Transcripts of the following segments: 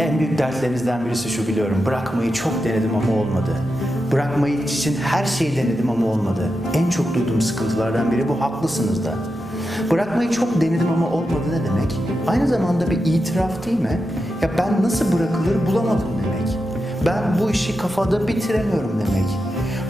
şikayetlerinizden birisi şu biliyorum. Bırakmayı çok denedim ama olmadı. Bırakmayı için her şeyi denedim ama olmadı. En çok duyduğum sıkıntılardan biri bu. Haklısınız da. Bırakmayı çok denedim ama olmadı ne demek? Aynı zamanda bir itiraf değil mi? Ya ben nasıl bırakılır bulamadım demek. Ben bu işi kafada bitiremiyorum demek.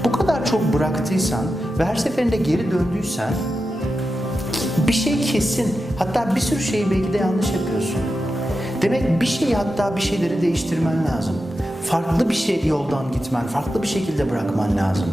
Bu kadar çok bıraktıysan ve her seferinde geri döndüysen bir şey kesin. Hatta bir sürü şeyi belki de yanlış yapıyorsun. Demek bir şeyi hatta bir şeyleri değiştirmen lazım. Farklı bir şey yoldan gitmen, farklı bir şekilde bırakman lazım.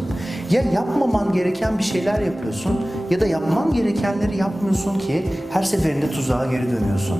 Ya yapmaman gereken bir şeyler yapıyorsun ya da yapman gerekenleri yapmıyorsun ki her seferinde tuzağa geri dönüyorsun.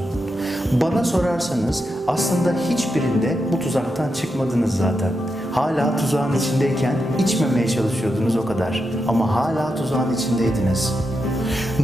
Bana sorarsanız aslında hiçbirinde bu tuzaktan çıkmadınız zaten. Hala tuzağın içindeyken içmemeye çalışıyordunuz o kadar. Ama hala tuzağın içindeydiniz.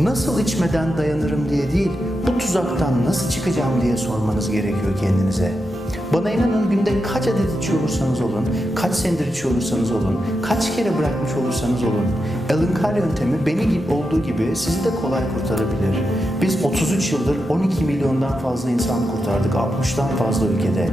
Nasıl içmeden dayanırım diye değil, bu tuzaktan nasıl çıkacağım diye sormanız gerekiyor kendinize. Bana inanın günde kaç adet içiyor olursanız olun, kaç senedir içiyor olursanız olun, kaç kere bırakmış olursanız olun, Alan Carr yöntemi beni olduğu gibi sizi de kolay kurtarabilir. Biz 33 yıldır 12 milyondan fazla insan kurtardık, 60'tan fazla ülkede.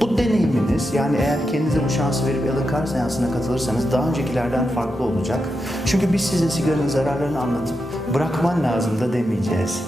Bu deneyiminiz yani eğer kendinize bu şansı verip Alan Carr seansına katılırsanız daha öncekilerden farklı olacak. Çünkü biz size sigaranın zararlarını anlatıp bırakman lazım da demeyeceğiz.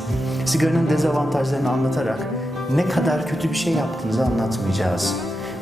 Sigaranın dezavantajlarını anlatarak ne kadar kötü bir şey yaptığınızı anlatmayacağız.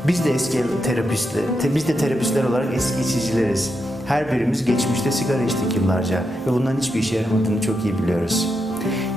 Biz de eski terapistler, te- biz de terapistler olarak eski içicileriz. Her birimiz geçmişte sigara içtik yıllarca ve bunların hiçbir işe yaramadığını çok iyi biliyoruz.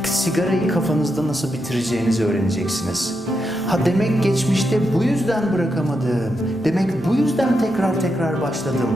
Sigarayı kafanızda nasıl bitireceğinizi öğreneceksiniz. Ha demek geçmişte bu yüzden bırakamadım. Demek bu yüzden tekrar tekrar başladım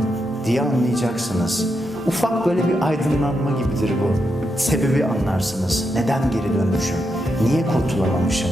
diye anlayacaksınız. Ufak böyle bir aydınlanma gibidir bu. Sebebi anlarsınız. Neden geri dönmüşüm? Niye kurtulamamışım?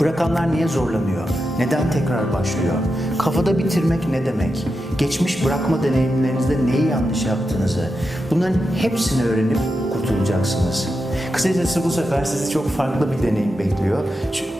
Bırakanlar niye zorlanıyor? Neden tekrar başlıyor? Kafada bitirmek ne demek? Geçmiş bırakma deneyimlerinizde neyi yanlış yaptığınızı, bunların hepsini öğrenip kurtulacaksınız. Kısacası bu sefer sizi çok farklı bir deneyim bekliyor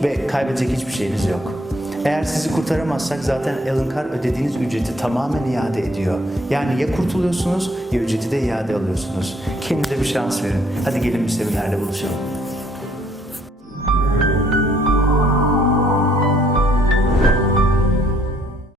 ve kaybedecek hiçbir şeyiniz yok. Eğer sizi kurtaramazsak zaten Alan Carr ödediğiniz ücreti tamamen iade ediyor. Yani ya kurtuluyorsunuz ya ücreti de iade alıyorsunuz. Kendinize bir şans verin. Hadi gelin bir seminerde buluşalım.